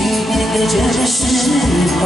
雨点的这个时候？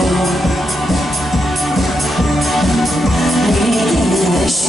你的内心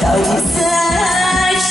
到底在想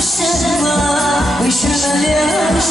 些什么为什么留下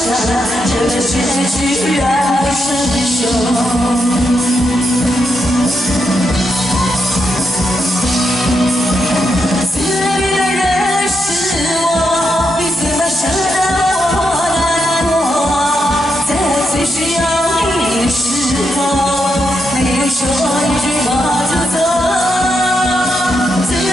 这个结局让我承受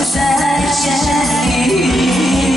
想再见一面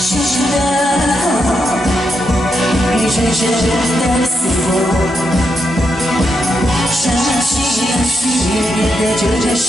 深深的耳一阵阵地撕破心起了的这件事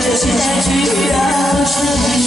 这结局要趁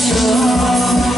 早